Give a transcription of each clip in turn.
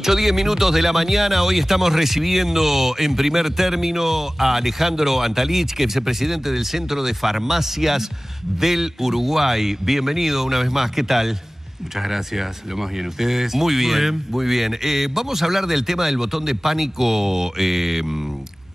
8 10 minutos de la mañana. Hoy estamos recibiendo en primer término a Alejandro Antalich, que es el presidente del Centro de Farmacias del Uruguay. Bienvenido una vez más. ¿Qué tal? Muchas gracias. Lo más bien ustedes. Muy bien, muy bien. Eh, vamos a hablar del tema del botón de pánico. eh,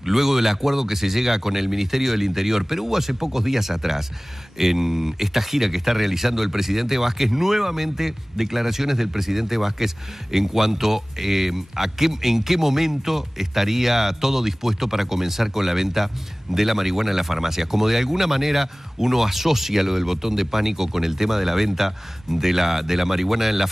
luego del acuerdo que se llega con el Ministerio del Interior, pero hubo hace pocos días atrás, en esta gira que está realizando el presidente Vázquez, nuevamente declaraciones del presidente Vázquez en cuanto eh, a qué, en qué momento estaría todo dispuesto para comenzar con la venta de la marihuana en las farmacias. Como de alguna manera uno asocia lo del botón de pánico con el tema de la venta de la, de la marihuana en las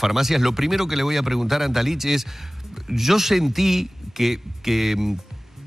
farmacias, lo primero que le voy a preguntar a Antalich es, yo sentí que... que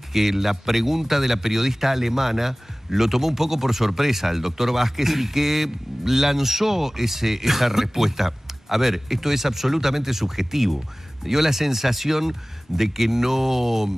que la pregunta de la periodista alemana lo tomó un poco por sorpresa al doctor Vázquez y que lanzó ese, esa respuesta. A ver, esto es absolutamente subjetivo. Me dio la sensación de que no,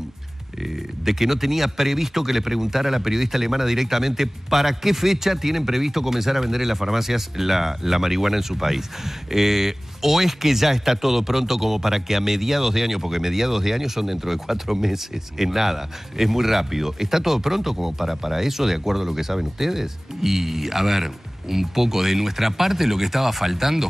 eh, de que no tenía previsto que le preguntara a la periodista alemana directamente para qué fecha tienen previsto comenzar a vender en las farmacias la, la marihuana en su país. Eh, ¿O es que ya está todo pronto como para que a mediados de año, porque mediados de año son dentro de cuatro meses, en nada, es muy rápido. ¿Está todo pronto como para, para eso, de acuerdo a lo que saben ustedes? Y a ver, un poco de nuestra parte lo que estaba faltando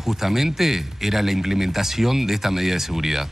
justamente era la implementación de esta medida de seguridad.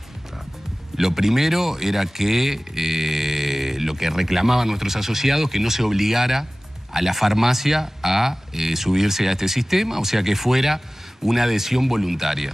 Lo primero era que eh, lo que reclamaban nuestros asociados, que no se obligara a la farmacia a eh, subirse a este sistema, o sea que fuera una adhesión voluntaria.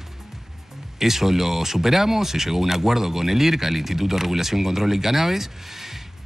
Eso lo superamos, se llegó a un acuerdo con el IRCA, el Instituto de Regulación, Control y Cannabis,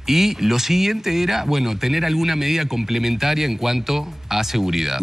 y lo siguiente era, bueno, tener alguna medida complementaria en cuanto a seguridad.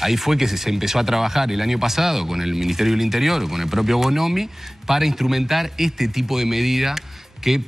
Ahí fue que se, empezó a trabajar el año pasado con el Ministerio del Interior o con el propio Bonomi para instrumentar este tipo de medida que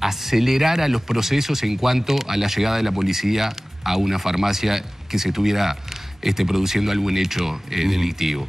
acelerara los procesos en cuanto a la llegada de la policía a una farmacia que se estuviera este, produciendo algún hecho eh, delictivo.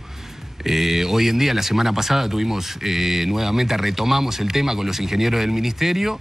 Eh, hoy en día, la semana pasada, tuvimos eh, nuevamente, retomamos el tema con los ingenieros del ministerio.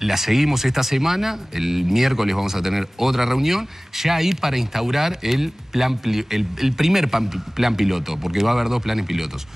La seguimos esta semana, el miércoles vamos a tener otra reunión, ya ahí para instaurar el, plan, el, primer plan, piloto, porque va a haber dos planes pilotos.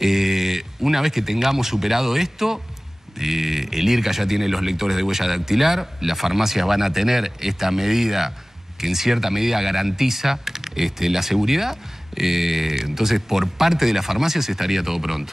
Eh, una vez que tengamos superado esto, el IRCA ya tiene los lectores de huella dactilar, las farmacias van a tener esta medida que en cierta medida garantiza este, la seguridad. Eh, entonces, por parte de las farmacias estaría todo pronto.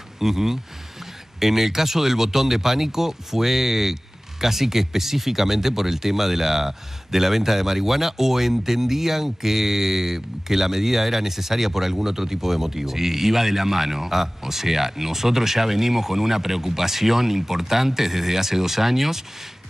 En el caso del botón de pánico fue casi que específicamente por el tema de la, de la venta de marihuana o entendían que, que la medida era necesaria por algún otro tipo de motivo. Sí, iba de la mano. Ah. O sea, nosotros ya venimos con una preocupación importante desde hace dos años.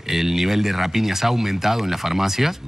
El nivel de rapiñas ha aumentado en las farmacias.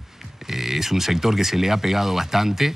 Eh, es un sector que se le ha pegado bastante.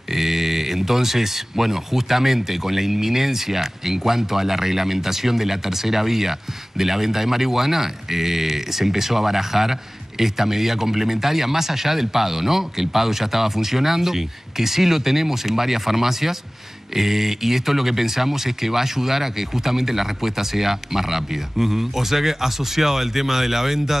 Eh, entonces, bueno, justamente con la inminencia en cuanto a la reglamentación de la tercera vía de la venta de marihuana, eh, se empezó a barajar esta medida complementaria, más allá del PADO, ¿no? Que el PADO ya estaba funcionando, Sí. que sí lo tenemos en varias farmacias, eh, y esto lo que pensamos es que va a ayudar a que justamente la respuesta sea más rápida. O sea que asociado al tema de la venta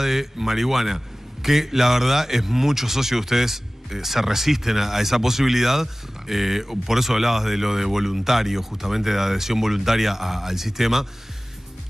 de marihuana, que la verdad es muchos socios de ustedes eh, se resisten a, a esa posibilidad, eh, por eso hablabas de lo de voluntario, justamente de adhesión voluntaria a- al sistema.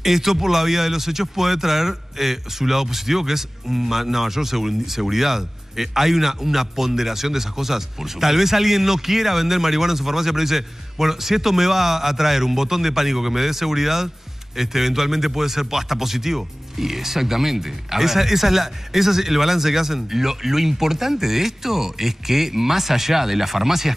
Esto por la vía de los hechos puede traer eh, su lado positivo, que es una mayor seguri- seguridad. Eh, hay una, una ponderación de esas cosas. Tal vez alguien no quiera vender marihuana en su farmacia, pero dice, bueno, si esto me va a traer un botón de pánico que me dé seguridad, este, eventualmente puede ser hasta positivo. Y exactamente. Esa, ver, esa es la, ese es el balance que hacen. Lo, lo importante de esto es que más allá de las farmacias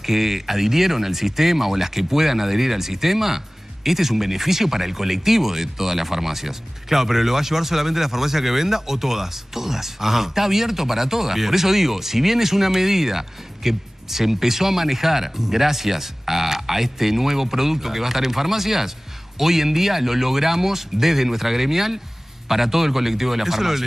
que adhirieron al sistema o las que puedan adherir al sistema, este es un beneficio para el colectivo de todas las farmacias. Claro, pero ¿lo va a llevar solamente la farmacia que venda o todas? Todas. Ajá. Está abierto para todas. Bien. Por eso digo, si bien es una medida que se empezó a manejar gracias a, a este nuevo producto que va a estar en farmacias, hoy en día lo logramos desde nuestra gremial para todo el colectivo de la ¿Eso lo farmacia.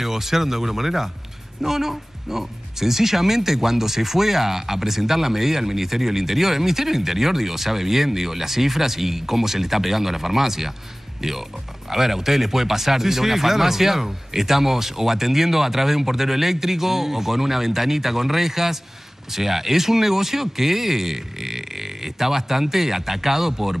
negociaron de alguna manera? No, no, no. Sencillamente cuando se fue a, a presentar la medida al Ministerio del Interior, el Ministerio del Interior, digo, sabe bien, digo, las cifras y cómo se le está pegando a la farmacia. Digo, a ver, a ustedes les puede pasar Sí, de ir a una farmacia, claro. estamos o atendiendo a través de un portero eléctrico o con una ventanita con rejas. O sea, es un negocio que eh, está bastante atacado por,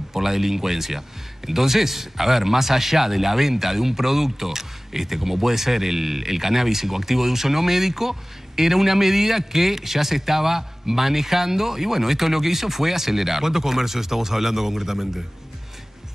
por la delincuencia. Entonces, a ver, más allá de la venta de un producto este, como puede ser el, el cannabis psicoactivo de uso no médico, era una medida que ya se estaba manejando y bueno, esto lo que hizo fue acelerar. ¿Cuántos comercios estamos hablando concretamente?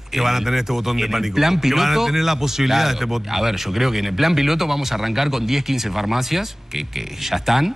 Que van a En- tener este botón de en el pánico. plan que van piloto, a tener la posibilidad claro, de este botón. A ver, yo creo que en el plan piloto vamos a arrancar con 10, 15 farmacias que, que ya están.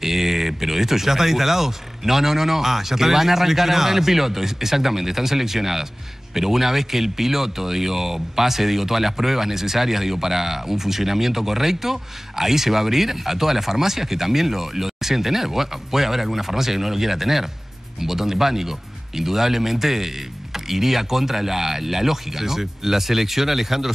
eh, pero esto yo ¿Ya están instalados? No, no, no, no. Ah, ya que están van a arrancar ahora en el piloto. Exactamente, están seleccionadas. Pero una vez que el piloto, digo, pase, digo, todas las pruebas necesarias, digo, para un funcionamiento correcto, ahí se va a abrir a todas las farmacias que también lo, lo deseen tener. Bueno, puede haber alguna farmacia que no lo quiera tener, un botón de pánico. Indudablemente eh, iría contra la, la lógica, Sí, ¿no? sí. ¿La selección, Alejandro,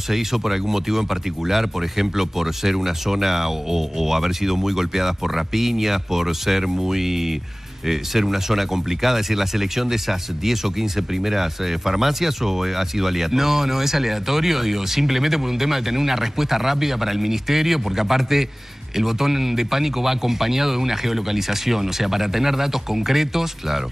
se hizo por algún motivo en particular? Por ejemplo, por ser una zona o, o haber sido muy golpeadas por rapiñas, por ser muy. Eh, ser una zona complicada, es decir, la selección de esas 10 o 15 primeras eh, farmacias o eh, ha sido aleatorio? No, no, es aleatorio, digo, simplemente por un tema de tener una respuesta rápida para el ministerio, porque aparte el botón de pánico va acompañado de una geolocalización, o sea, para tener datos concretos, Claro.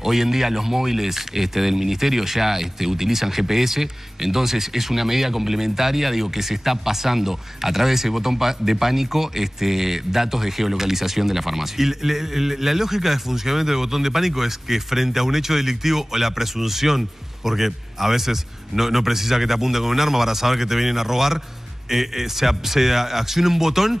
hoy en día los móviles este, del ministerio ya este, utilizan GPS, entonces es una medida complementaria, digo, que se está pasando a través de ese botón de pánico este, datos de geolocalización de la farmacia. Y le- le- la lógica de funcionamiento del botón de pánico es que frente a un hecho delictivo o la presunción, porque a veces no, no precisa que te apunten con un arma para saber que te vienen a robar, eh, eh, se, se acciona un botón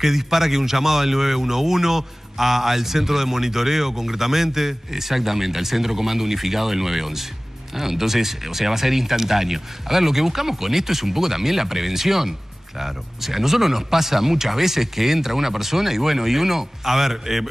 que dispara que un llamado al 911, a- al centro de monitoreo concretamente. Exactamente, al Centro Comando Unificado del 911. Ah, entonces, o sea, va a ser instantáneo. A ver, lo que buscamos con esto es un poco también la prevención. Claro. O sea, a nosotros nos pasa muchas veces que entra una persona y bueno, y uno... A ver, eh,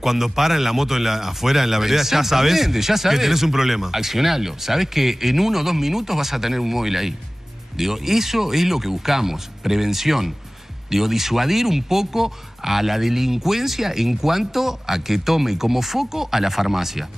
cuando para en la moto en la- afuera, en la vereda, ya sabes, ya sabes. que tenés un problema. Accionalo. Sabes que en uno o dos minutos vas a tener un móvil ahí. Digo, eso es lo que buscamos, prevención. Digo, disuadir un poco a la delincuencia en cuanto a que tome como foco a la farmacia.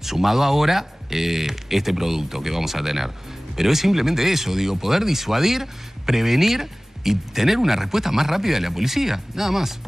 Sumado ahora eh, este producto que vamos a tener. Pero es simplemente eso, digo, poder disuadir, prevenir y tener una respuesta más rápida de la policía, nada más.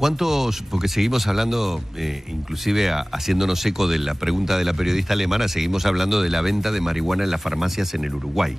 ¿Cuántos, porque seguimos hablando, eh, inclusive haciéndonos eco de la pregunta de la periodista alemana, seguimos hablando de la venta de marihuana en las farmacias en el Uruguay.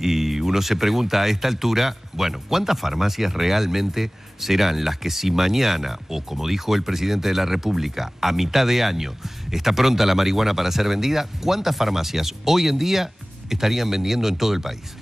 Y uno se pregunta a esta altura, bueno, ¿cuántas farmacias realmente serán las que si mañana, o como dijo el presidente de la República, a mitad de año está pronta la marihuana para ser vendida, ¿cuántas farmacias hoy en día estarían vendiendo en todo el país?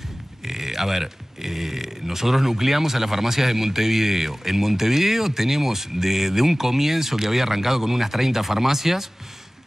Eh, a ver, eh, nosotros nucleamos a las farmacias de Montevideo. En Montevideo tenemos de, de un comienzo que había arrancado con unas 30 farmacias.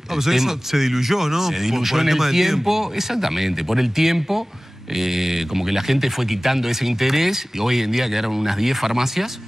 Ah, pues eso tema- se diluyó, ¿no? se Por- diluyó por en el tiempo, exactamente, por el tiempo, eh, como que la gente fue quitando ese interés y hoy en día quedaron unas 10 farmacias.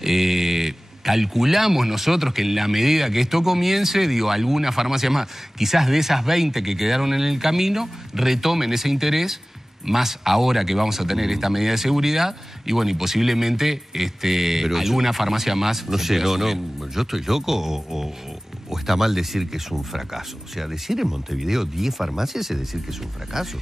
Eh, calculamos nosotros que en la medida que esto comience, digo, alguna farmacia más, quizás de esas 20 que quedaron en el camino, retomen ese interés, más ahora que vamos a tener esta medida de seguridad, y bueno, y posiblemente este, Pero yo- alguna farmacia más. No sé, no, no, yo estoy loco o, o- o está mal decir que es un fracaso. O sea, decir en Montevideo 10 farmacias es decir que es un fracaso.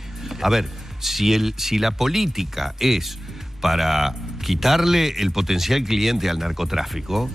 A ver, si, el, si la política es para quitarle el potencial cliente al narcotráfico,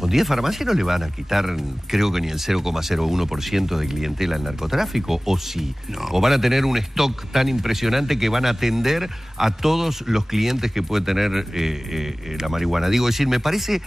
con 10 farmacias no le van a quitar, creo que ni el 0,01% de clientela al narcotráfico, o sí. No. O van a tener un stock tan impresionante que van a atender a todos los clientes que puede tener eh, eh, eh, la marihuana. Digo, es decir, me parece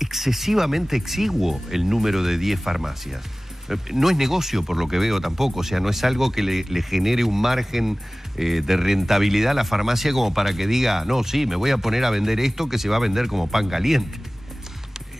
excesivamente exiguo el número de 10 farmacias. Eh, No es negocio por lo que veo tampoco, o sea, no es algo que le, genere un margen eh, de rentabilidad a la farmacia como para que diga, no, sí, me voy a poner a vender esto que se va a vender como pan caliente.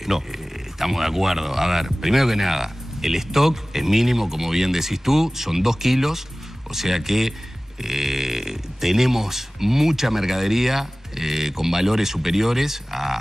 No. Eh, Estamos de acuerdo. A ver, primero que nada, el stock es mínimo, como bien decís tú, son dos kilos, o sea que eh, tenemos mucha mercadería eh, con valores superiores a,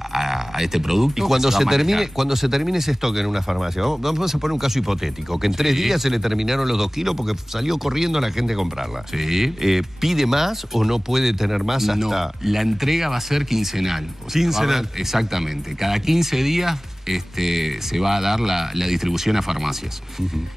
a- a este producto. Y cuando se, termine, cuando se termine ese stock en una farmacia, vamos, a poner un caso hipotético, que en tres días se le terminaron los dos kilos porque salió corriendo la gente a comprarla. Sí. Eh, ¿Pide más o no puede tener más hasta...? No, la entrega va a ser quincenal. O sea, Quincenal. haber- exactamente. Cada 15 días este, se va a dar la, la distribución a farmacias.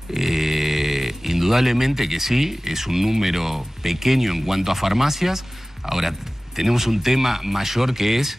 Eh, indudablemente que sí, es un número pequeño en cuanto a farmacias. Ahora, tenemos un tema mayor que es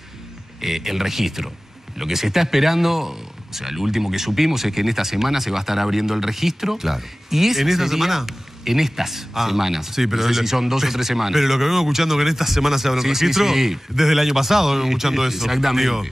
eh, el registro. Lo que se está esperando O sea, lo último que supimos es que en esta semana se va a estar abriendo el registro. Claro. Y ¿En esta sería- semana? En estas Ah, semanas. Sí, pero no sé si son dos o tres semanas. Pero lo que vengo escuchando que en esta semana se abre el Sí, sí, registro, sí. desde el año pasado vengo escuchando eso. Exactamente. Digo,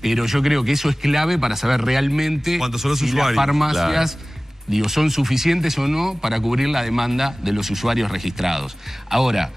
Pero yo creo que eso es clave para saber realmente ¿Cuántos son los si las usuarios? farmacias digo, son suficientes o no para cubrir la demanda de los usuarios registrados. Ahora,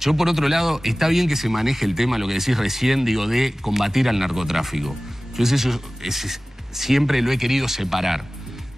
yo por otro lado, está bien que se maneje el tema, lo que decís recién, digo, de combatir al narcotráfico. Yo eso, es- siempre lo he querido separar.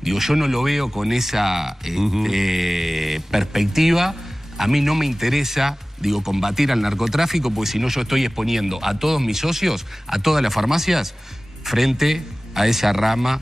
Digo, yo no lo veo con esa este, perspectiva. A mí no me interesa, digo, combatir al narcotráfico, porque si no yo estoy exponiendo a todos mis socios, a todas las farmacias, frente a esa rama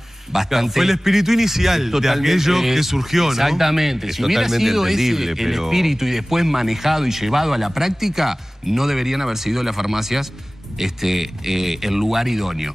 claro, fue el espíritu inicial de Totalmente, aquello Eh, que surgió, ¿no? Exactamente. Es si hubiera sido ese el espíritu y después manejado y llevado a la práctica, no deberían haber sido las farmacias este, eh, el lugar idóneo.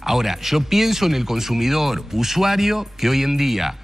Ahora, yo pienso en el consumidor, usuario, que hoy en día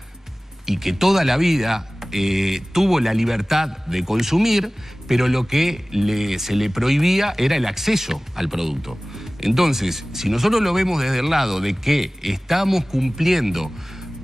y que toda la vida eh, tuvo la libertad de consumir, pero lo que se le prohibía era el acceso al producto. Entonces, si nosotros lo vemos desde el lado de que estamos cumpliendo,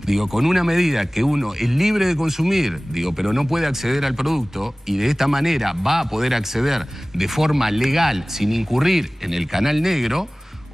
digo, con una medida que uno es libre de consumir, digo, pero no puede acceder al producto y de esta manera va a poder acceder de forma legal sin incurrir en el canal negro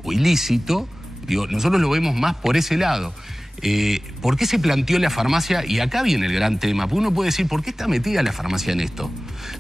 o ilícito, digo, nosotros lo vemos más por ese lado. Eh, ¿Por qué se planteó la farmacia? Y acá viene el gran tema. Porque uno puede decir, ¿por qué está metida la farmacia en esto?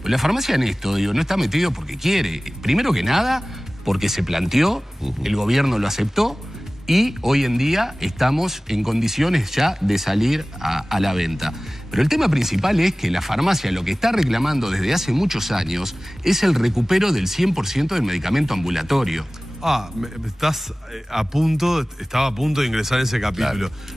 Pues la farmacia en esto, digo, no está metido porque quiere. Primero que nada, porque se planteó, el gobierno lo aceptó y hoy en día estamos en condiciones ya de salir a, a la venta. Pero el tema principal es que la farmacia lo que está reclamando desde hace muchos años es el recupero del 100% del medicamento ambulatorio. Ah, estás eh, a punto, estaba a punto de ingresar en ese capítulo.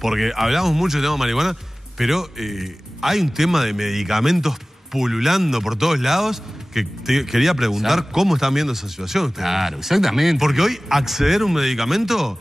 Porque hablamos mucho del tema de marihuana, pero eh, hay un tema de medicamentos pululando por todos lados que te quería preguntar Exacto. cómo están viendo esa situación ustedes. Claro, exactamente. Porque hoy acceder a un medicamento,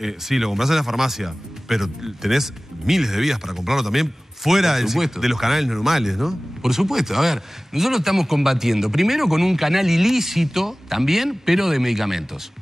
eh, sí, lo compras en la farmacia, pero tenés miles de vías para comprarlo también fuera del- de los canales normales, ¿no? Por supuesto, a ver, nosotros estamos combatiendo primero con un canal ilícito también, pero de medicamentos.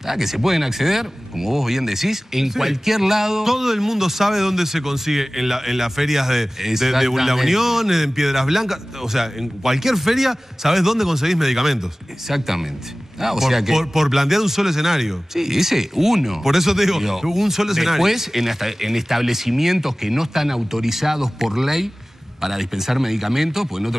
¿tá? Que se pueden acceder, como vos bien decís, en Sí. cualquier lado. Todo el mundo sabe dónde se consigue en, la- en las ferias de, de- de La. Unión, en Piedras Blancas, o sea, en cualquier feria sabes dónde conseguís medicamentos. Exactamente. Ah, o por, sea que. por- por plantear un solo escenario. Sí, ese uno. Por eso te digo, un solo escenario. Después, en, hasta- en establecimientos que no están autorizados por ley para dispensar medicamentos, pues no te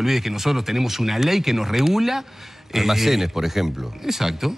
olvides que nosotros tenemos una ley que nos regula. eh, Almacenes, por ejemplo. exacto.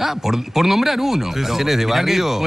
Ah, por, por nombrar uno. Pero de barrio.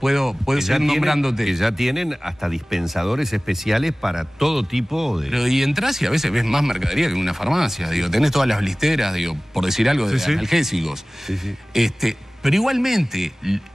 Puedo, seguir tienen, nombrándote. que ya tienen hasta dispensadores especiales para todo tipo de... Pero y entras y a veces ves más mercadería que en una farmacia. Digo, tenés todas las blisteras, digo, por decir algo, de Sí, analgésicos. Sí, sí. Este, pero igualmente,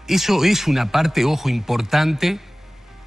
eso es una parte, ojo, importante,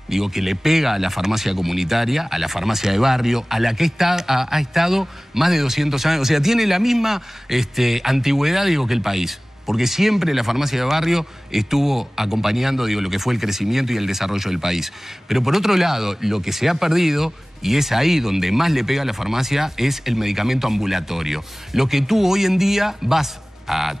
digo, que le pega a la farmacia comunitaria, a la farmacia de barrio, a la que está, ha, ha estado más de 200 años. O sea, tiene la misma este, antigüedad, digo, que el país. Porque siempre la farmacia de barrio estuvo acompañando, digo, lo que fue el crecimiento y el desarrollo del país. Pero por otro lado, lo que se ha perdido, y es ahí donde más le pega a la farmacia, es el medicamento ambulatorio. Lo que tú hoy en día vas a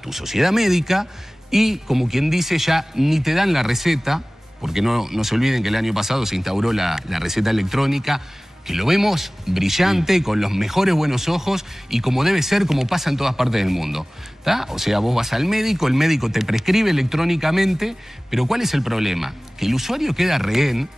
tu sociedad médica y, como quien dice, ya ni te dan la receta, porque no, no se olviden que el año pasado se instauró la, la receta electrónica, que lo vemos brillante, con los mejores buenos ojos y como debe ser, como pasa en todas partes del mundo. ¿tá? O sea, vos vas al médico, el médico te prescribe electrónicamente, pero ¿cuál es el problema? Que el usuario queda rehén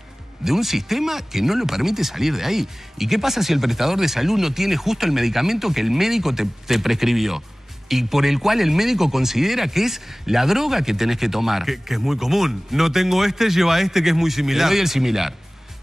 de un sistema que no lo permite salir de ahí. ¿Y qué pasa si el prestador de salud no tiene justo el medicamento que el médico te, te prescribió? Y por el cual el médico considera que es la droga que tenés que tomar. Que, que es muy común. No tengo este, lleva este que es muy Le similar. doy el similar.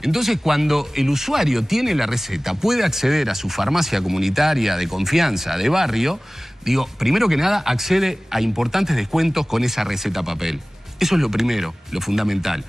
Entonces, cuando el usuario tiene la receta, puede acceder a su farmacia comunitaria de confianza, de barrio, digo, primero que nada, accede a importantes descuentos con esa receta papel. Eso es lo primero, lo fundamental.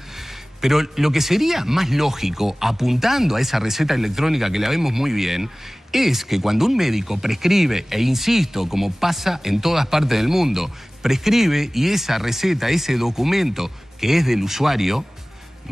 Pero lo que sería más lógico, apuntando a esa receta electrónica que la vemos muy bien, es que cuando un médico prescribe, e insisto, como pasa en todas partes del mundo, prescribe y esa receta, ese documento que es del usuario,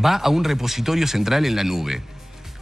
va a un repositorio central en la nube.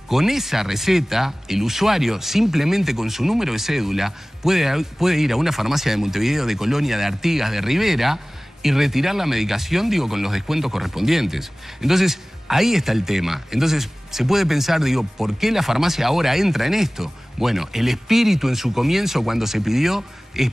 Con esa receta, el usuario, simplemente con su número de cédula, puede, puede ir a una farmacia de Montevideo, de Colonia, de Artigas, de Rivera, y retirar la medicación, digo, con los descuentos correspondientes. Entonces, ahí está el tema. Entonces, se puede pensar, digo, ¿por qué la farmacia ahora entra en esto? Bueno, el espíritu en su comienzo, cuando se pidió, es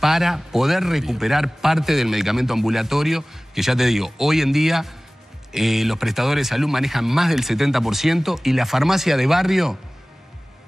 para poder recuperar parte del medicamento ambulatorio, que ya te digo, hoy en día eh, los prestadores de salud manejan más del 70% y la farmacia de barrio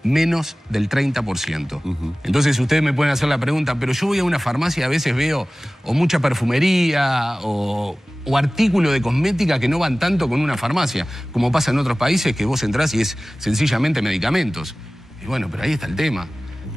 menos del 30%. Entonces ustedes me pueden hacer la pregunta, pero yo voy a una farmacia y a veces veo o mucha perfumería o, o artículo de cosmética que no van tanto con una farmacia, como pasa en otros países que vos entrás y es sencillamente medicamentos. Y bueno, pero ahí está el tema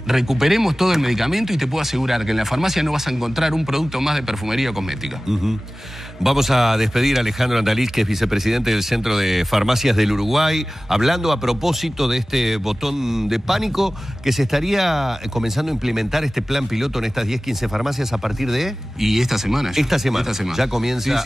recuperemos todo el medicamento y te puedo asegurar que en la farmacia no vas a encontrar un producto más de perfumería cosmética. Vamos a despedir a Alejandro Andalís, que es vicepresidente del Centro de Farmacias del Uruguay, hablando a propósito de este botón de pánico que se estaría comenzando a implementar este plan piloto en estas 10, 15 farmacias a partir de... Y esta semana. Esta semana. Esta semana. Ya comienza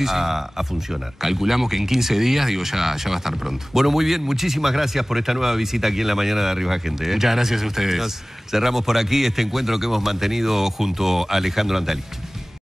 A, funcionar. Calculamos que en 15 días, digo, ya, ya va a estar pronto. Bueno, muy bien. Muchísimas gracias por esta nueva visita aquí en la mañana de Arriba Gente. ¿eh? Muchas gracias a ustedes. Cerramos por aquí este encuentro que hemos mantenido junto a Alejandro Andalís.